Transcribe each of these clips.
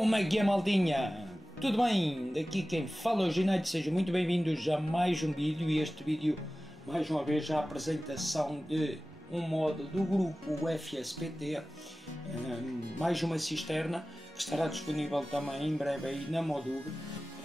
Como é que é, maldinha? Tudo bem? Daqui quem fala é o Ginete, sejam muito bem-vindos a mais um vídeo e este vídeo, mais uma vez, a apresentação de um modo do grupo FSPT, mais uma cisterna, que estará disponível também em breve aí na Modug.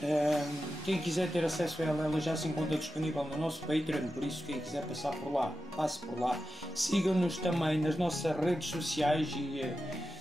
Um, quem quiser ter acesso a ela, ela já se encontra disponível no nosso Patreon, por isso quem quiser passar por lá, passe por lá. Sigam-nos também nas nossas redes sociais e uh,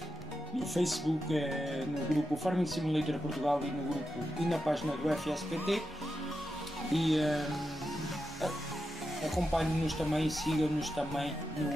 no Facebook, eh, no grupo Farming Simulator Portugal e no grupo e na página do FSPT. E um, acompanhem-nos também, sigam-nos também no,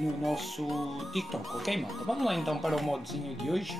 um, no nosso TikTok, ok malta? Vamos lá então para o modozinho de hoje.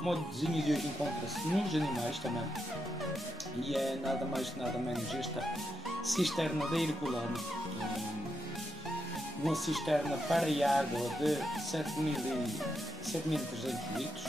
O modozinho de hoje encontra-se nos animais também. E é nada mais nada menos esta cisterna da Herculano uma cisterna para água de 7.300 litros,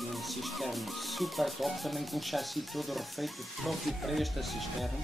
uma cisterna super top, também com um chassi todo refeito próprio para esta cisterna.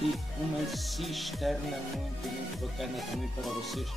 E uma cisterna muito, muito bacana também para vocês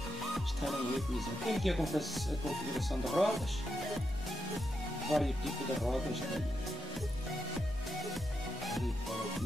estarem a utilizar. Tem aqui a configuração de rodas, vários tipos de rodas, para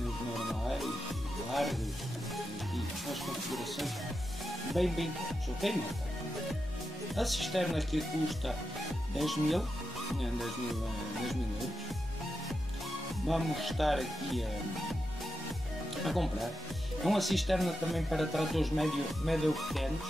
pneus normais, largos, e as configurações bem bem tops, ok malta? A cisterna aqui custa 10 mil, 10 mil, 10 mil euros. Vamos estar aqui a, a comprar. É uma cisterna também para tratores médio, médio pequenos.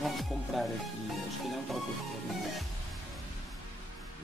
Vamos comprar aqui, se calhar um trator pequeno,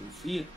o Fiat,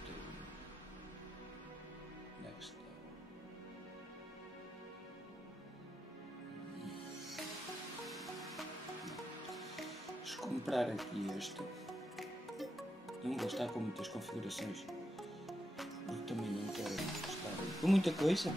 comprar aqui este. Não vou estar com muitas configurações. Porque também não quero estar com muita coisa.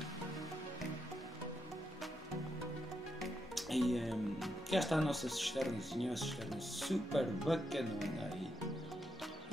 E um, cá está a nossa cisternazinha, uma cisterna super bacanona aí.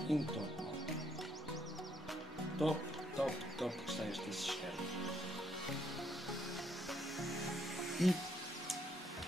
Um top. Top, top, top que está esta cisterna. Hum.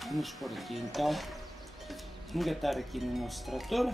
Vamos por aqui então engatar aqui no nosso trator.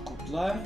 Acoplar.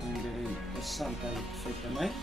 Podem a santa aí perfeitamente.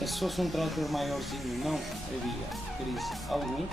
É, se fosse um trator maiorzinho não havia crise algum.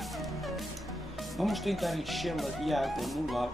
Vamos tentar enchê-la de água no lago.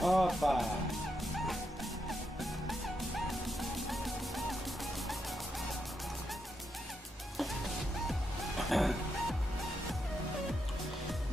Opa!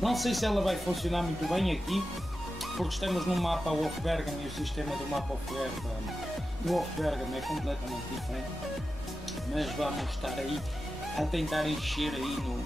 Não sei se ela vai funcionar muito bem aqui, porque estamos no mapa Wolfbergen e o sistema do mapa no Wolfbergen é completamente diferente mas vamos estar aí a tentar encher aí no,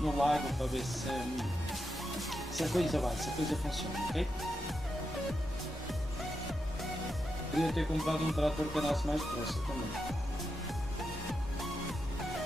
no lago para ver se, se a coisa vai, se a coisa funciona, ok? Podia ter comprado um trator que andasse mais depressa também.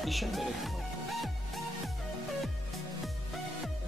Deixa eu ver aqui uma coisa.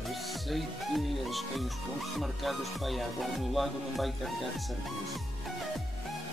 Eu sei que eles têm os pontos marcados para a água no lago não vai carregar de certeza.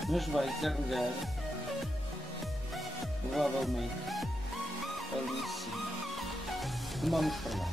Mas vai carregar provavelmente ali em cima. Vamos para lá.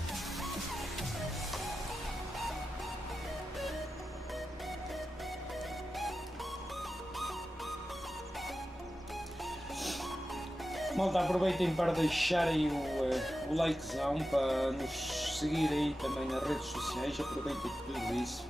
Malta, aproveitem para deixar aí o, uh, o likezão para nos seguir aí também nas redes sociais, aproveitem tudo isso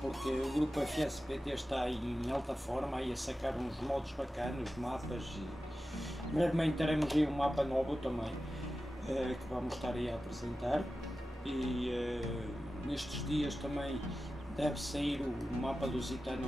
porque o grupo FSPT está em alta forma aí a sacar uns modos bacanos, mapas e brevemente teremos aí um mapa novo também uh, que vamos estar aí a apresentar e uh, nestes dias também deve sair o mapa do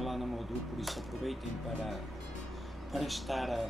lá na Modu, por isso aproveitem para, para estar a,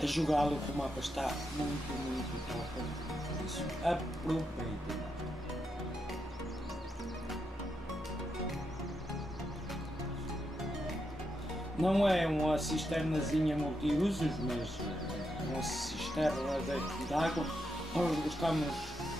a jogá-lo que o mapa está muito, muito top, por isso aproveitem. Não é uma cisternazinha multiusos, mas uma cisterna de, água. Nós gostamos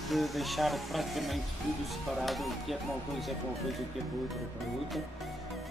de deixar praticamente tudo separado, o que é para uma coisa é para uma coisa, o que é para outra é para outra,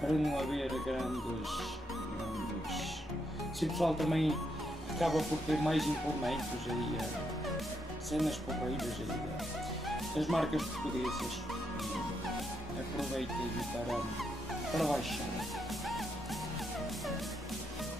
para não haver grandes. grandes... Se o pessoal também acaba por ter mais implementos aí, eh, cenas porreiras aí eh, das marcas portuguesas, aproveitem para, para baixar.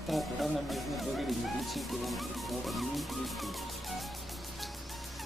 Trator anda mesmo devagarinho, 25 km por hora, muito, muito curto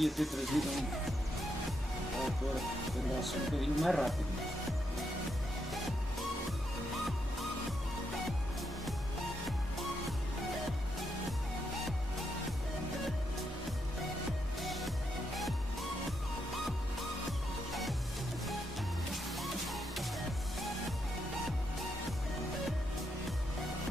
podia ter trazido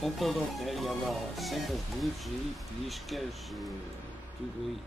mais rápido. Está todo ok, ela acende as luzes e piscas, eh, tudo aí.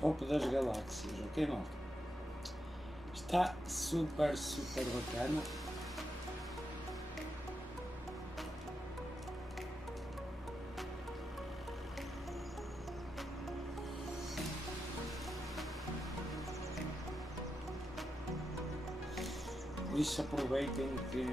Top das galáxias, ok malta? Está super, super bacana. Isso aproveitem que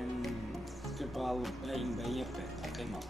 que vale bem, bem a pena, ok malta?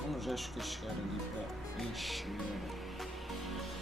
Vamos acho que chegar ali para encher,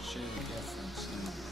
encher aqui a frente,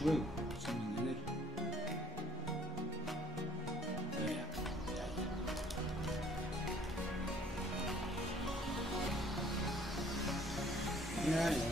acho eu, se não me engano. Ja, ja. Olha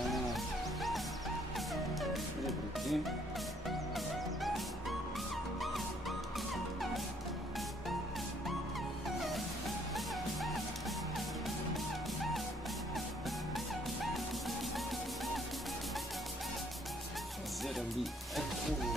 Fazer ali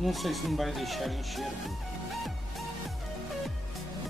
Não sei se me vai deixar encher.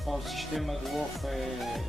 O sistema do off é,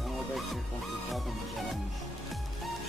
é um deve ser complicado, mas já vamos,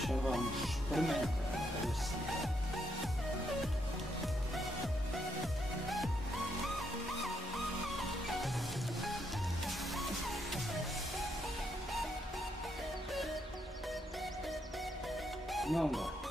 já vamos experimentar. Não dá.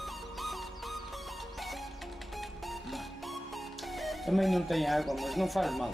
Também não tem água, mas não faz mal.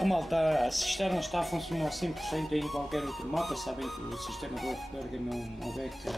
A malta, cisterna está a funcionar 100% em qualquer outro mapa. Sabem que o sistema do Bergamo é uma beca,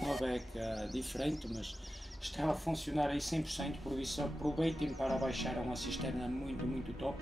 uma beca diferente, mas está a funcionar aí 100%. Por isso, aproveitem para baixar uma cisterna muito, muito top.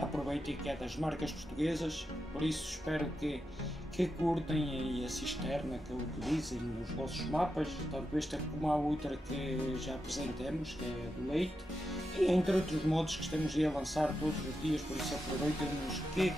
Aproveitem que é das marcas portuguesas. Por isso, espero que, que curtem a cisterna, que utilizem nos vossos mapas, tanto esta como a outra que já apresentamos, que é do leite e entre outros modos que estamos a lançar todos os dias, por isso aproveitem-nos que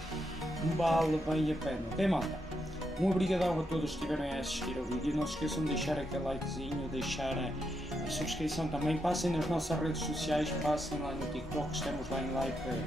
vale bem a pena, ok malta? Um obrigadão a todos que estiverem a assistir ao vídeo, não se esqueçam de deixar aquele likezinho, deixar a, subscrição também, passem nas nossas redes sociais, passem lá no TikTok, estamos lá em live eh,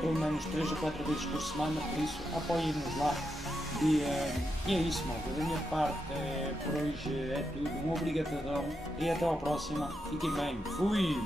pelo menos 3 ou 4 vezes por semana, por isso apoiem-nos lá. E, eh, e é isso, malta. Da minha parte, eh, por hoje é tudo. Um obrigadão e até à próxima. Fiquem bem. Fui!